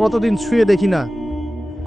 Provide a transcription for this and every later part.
কতদিন ছুঁয়ে দেখি না,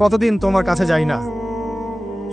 কতদিন তোমার কাছে যাই না।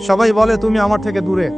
সবাই বলে, তুমি আমার থেকে দূরে।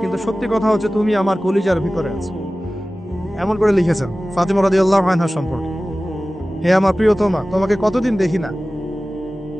কিন্তু সত্যি কথা হচ্ছে, তুমি আমার কলিজার ভিতরে আছো। এমন করে লিখেছেন ফাতিমা রাদিয়াল্লাহু আনহা সম্পর্কে। হে আমার প্রিয়তমা, তোমাকে কতদিন দেখি না?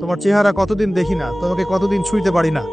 তোমার চেহারা কতদিন দেখি না? তোমাকে কতদিন ছুঁইতে পারি না?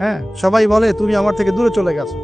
হ্যাঁ সবাই বলে, তুমি আমার থেকে দূরে চলে গেছো।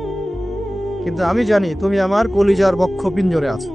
কিন্তু আমি জানি, তুমি আমার কলিজার বক্ষ পিঞ্জরে আছো,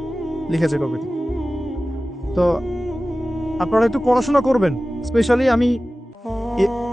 লিখেছে কবিতা তো আপনারা একটু পড়াশোনা করবেন। স্পেশালি আমি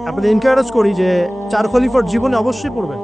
আপনাদের এনকারেজ করি যে চার খলিফার জীবনে অবশ্যই পড়বেন।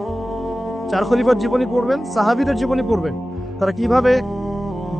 চার খলিফার জীবনী পড়বেন, সাহাবিদের জীবনী পড়বেন। তারা কীভাবে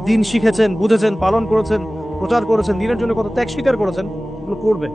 দিন শিখেছেন, বুঝেছেন, পালন করেছেন, প্রচার করেছেন, দিনের জন্য কত ত্যাগ স্বীকার করেছেন, এগুলো পড়বেন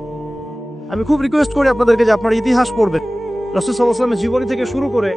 আমি খুব রিকোয়েস্ট করি আপনাদেরকে যে আপনারা ইতিহাস পড়বেন। রসুল সাল্লাহামের জীবনী থেকে শুরু করে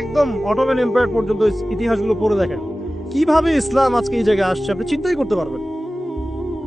একদম অটোম্যান এম্পায়ার পর্যন্ত ইতিহাসগুলো পড়ে দেখেন। কীভাবে ইসলাম আজকে এই জায়গায় আসছে, আপনি চিন্তাই করতে পারবেন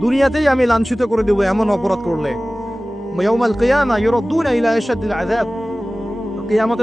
দুনিয়াতেই আমি লাঞ্ছিত করে এমন অপরাধ করলে।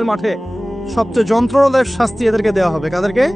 মাঠে সবচেয়ে শাস্তি এদেরকে দেওয়া হবে। কাদেরকে?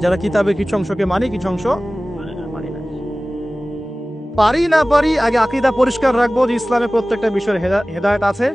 যারা কিতাবে কিছু অংশকে মানি, কিছু অংশ পারি না পারি, আগে আকিদা পরিষ্কার রাখব যে ইসলামে প্রত্যেকটা বিষয়ের হেদায়ত আছে।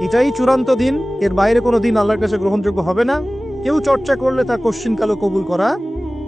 এটাই চূড়ান্ত দিন। এর বাইরে কোনো দিন আল্লাহর কাছে গ্রহণযোগ্য হবে না। কেউ চর্চা করলে তা কোশ্চিন কালো কবুল করা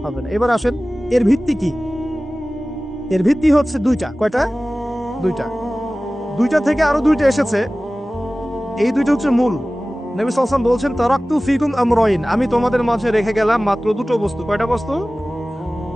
হবে না। এবার আসেন, এর ভিত্তি কি? এর ভিত্তি হচ্ছে দুইটা। কয়টা? দুইটা। দুইটা থেকে আরও দুইটা এসেছে। এই দুইটা হচ্ছে মূল। নবী সালসাম বলছেন, তারাক্তু ফিকুম আমরাইন। আমি তোমাদের মাঝে রেখে গেলাম মাত্র দুটো বস্তু। কয়টা বস্তু?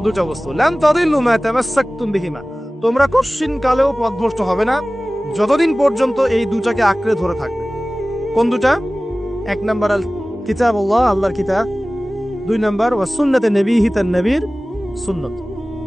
দুটো বস্তু। লাম তাদিল্লু মা তামাসসাকতুম বিহিমা। তোমরা কশ্চিন কালেও পথভ্রষ্ট হবে না। যতদিন পর্যন্ত এই দুটাকে আঁকড়ে ধরে থাকবে। কোন দুটা? এক নাম্বার আল কিতাব আল্লাহ, আল্লাহর কিতাব। দুই নাম্বার, ওয়া সুন্নাতে নবীহি তার নবীর সুন্নত।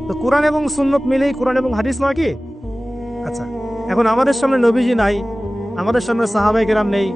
তো কোরআন এবং সুন্নত মিলেই কোরআন এবং হাদিস নয় কি? আচ্ছা এখন আমাদের সামনে নবীজি নাই, আমাদের সামনে সাহাবাই কেরাম নেই,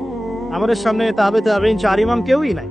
আমাদের সামনে তাবেইন, চার ইমাম কেউই নাই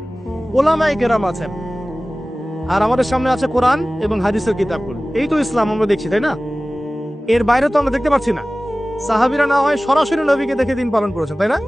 ওলামাই কেরাম আছেন। আর আমাদের সামনে আছে কোরআন এবং হাদিসের কিতাবগুলো। এই তো ইসলাম, আমরা দেখছি, তাই না? এর বাইরে তো আমরা দেখতে পাচ্ছি না। সাহাবিরা না হয় সরাসরি নবীকে দেখে দিন পালন করেছেন, তাই না?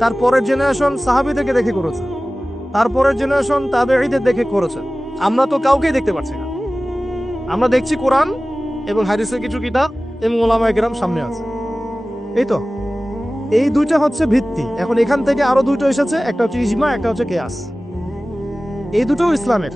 তারপরের জেনারেশন সাহাবিদেরকে দেখে করেছে। তারপরের জেনারেশন তাবেঈদের দেখে করেছে। আমরা তো কাউকেই দেখতে পাচ্ছি না। আমরা দেখছি কোরআন এবং হাদিসের কিছু কিতাব এবং ওলামায়ে কেরাম সামনে আছে। এই তো। এই দুইটা হচ্ছে ভিত্তি। এখন এখান থেকে আরও দুটো এসেছে, একটা হচ্ছে ইজমা, একটা হচ্ছে কেয়াস। এই দুটো ইসলামের।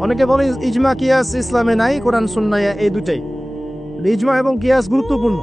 অনেকে বলে ইজমা, কিয়াস ইসলামে নাই, কোরআন, সুন্নায় এই দুটাই ইজমা এবং কিয়াস গুরুত্বপূর্ণ।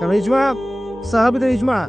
কারণ ইজমা, সাহাবিদের ইজমা,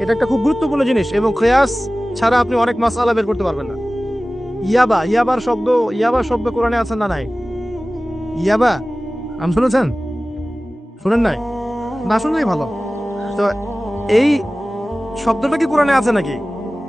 এটা একটা খুব গুরুত্বপূর্ণ জিনিস এবং কেয়াস ছাড়া আপনি অনেক মাসালা বের করতে পারবেন না। ইয়াবা, ইয়াবার শব্দ ইয়াবার শব্দ কোরআনে আছে না নাই? ইয়াবা, আম শুনেছেন? শুনেন নাই? না শুনলেই ভালো। তো এই শব্দটা কি কোরআনে আছে নাকি?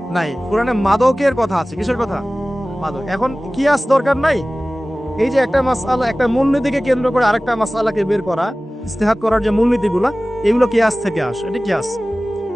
নাই, কোরআনে মাদকের কথা আছে। কিসের কথা? মাদক। এখন কিয়াস দরকার নাই? এই যে একটা মাসালা, একটা মূলনীতিকে কেন্দ্র করে আরেকটা মাসালাকে বের করা ইস্তেহাত করার যে মূলনীতিগুলা, এগুলো কিয়াস থেকে আস। এটা কিয়াস।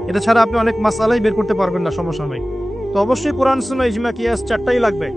এটা ছাড়া আপনি অনেক মাসালাই বের করতে পারবেন না সমসাময়িক। তো অবশ্যই কোরআন, সুন্নাহ, ইজমা, কিয়াস চারটাই লাগবে।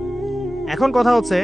এখন কথা হচ্ছে,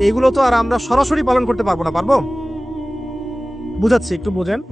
এইগুলো তো আর আমরা সরাসরি পালন করতে পারব না, পারব? বুঝাচ্ছি, একটু বোঝেন।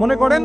মনে করেন,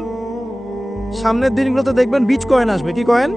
সামনের দিনগুলোতে দেখবেন বিচ কয়েন আসবে। কি কয়েন?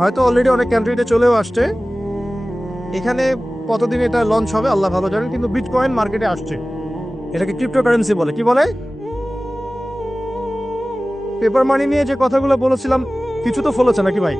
হয়তো অলরেডি অনেক কান্ট্রিতে চলেও আসছে। এখানে কতদিন এটা লঞ্চ হবে, আল্লাহ ভালো জানেন, কিন্তু বিট কয়েন মার্কেটে আসছে। এটাকে ক্রিপ্টোকারেন্সি বলে। কি বলে? পেপার মানি নিয়ে যে কথাগুলো বলেছিলাম, কিছু তো ফলেছে নাকি ভাই?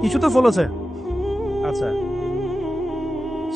কিছু তো ফলেছে। আচ্ছা।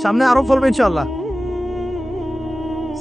সামনে আরও ফলবে ইনশাল্লাহ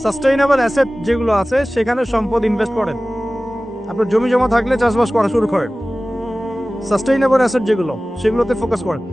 সাস্টেইনেবল অ্যাসেট যেগুলো আছে, সেখানে সম্পদ ইনভেস্ট করেন। আপনার জমি জমা থাকলে চাষবাস করা শুরু করেন। সাস্টেইনেবল অ্যাসেট যেগুলো, সেগুলোতে ফোকাস করেন।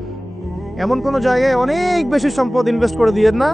এমন কোনো জায়গায় অনেক বেশি সম্পদ ইনভেস্ট করে দিয়েন না,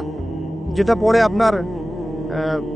যেটা পরে আপনার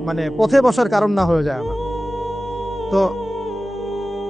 মানে পথে বসার কারণ না হয়ে যায় আমার। তো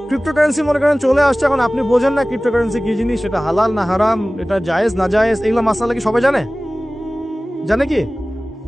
ক্রিপ্টোকারেন্সি মনে করেন চলে আসছে, এখন আপনি বোঝেন না ক্রিপ্টোকারেন্সি কি জিনিস সেটা হালাল না হারাম, এটা জায়েজ না জায়েজ, এগুলো মাসালা কি সবাই জানে? জানে কি?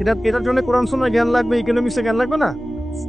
এটা, এটার জন্য কোরআন শোনার জ্ঞান লাগবে ইকোনমিক্সে জ্ঞান লাগবে না?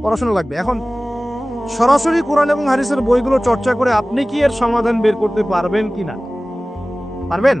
পড়াশোনা লাগবে। এখন সরাসরি কোরআন এবং হারিসের বইগুলো চর্চা করে আপনি কি এর সমাধান বের করতে পারবেন কি না? পারবেন?